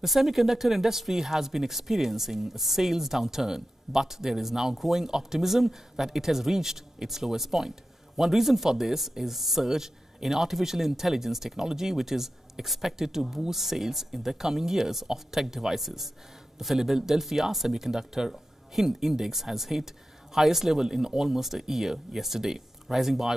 The semiconductor industry has been experiencing a sales downturn, but there is now growing optimism that it has reached its lowest point. One reason for this is surge in artificial intelligence technology, which is expected to boost sales in the coming years of tech devices. The Philadelphia Semiconductor Index has hit highest level in almost a year yesterday, rising by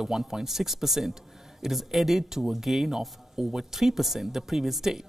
1.6%. It is added to a gain of over 3% the previous day.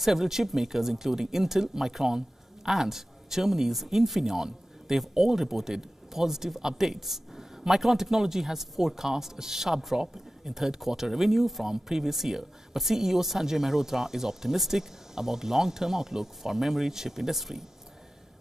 Several chip makers, including Intel, Micron, and Germany's Infineon, they've all reported positive updates. Micron Technology has forecast a sharp drop in third quarter revenue from previous year, but CEO Sanjay Mehrotra is optimistic about long-term outlook for memory chip industry.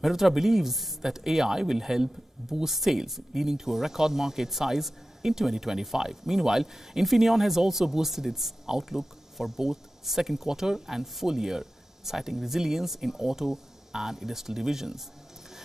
Mehrotra believes that AI will help boost sales, leading to a record market size in 2025. Meanwhile, Infineon has also boosted its outlook for both second quarter and full year, citing resilience in auto and industrial divisions.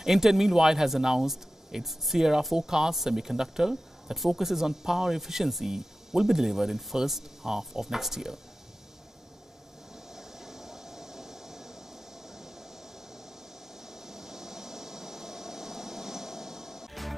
Intel, meanwhile, has announced its Sierra Forest semiconductor that focuses on power efficiency will be delivered in first half of next year.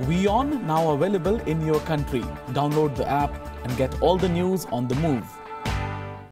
WION now available in your country. Download the app and get all the news on the move.